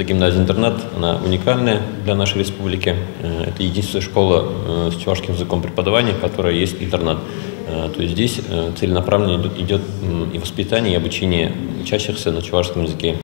Это гимназия-интернат, она уникальная для нашей республики. Э, это единственная школа э, с чувашским языком преподавания, которая есть интернат. Э, то есть здесь целенаправленно идет, и воспитание, и обучение учащихся на чувашском языке.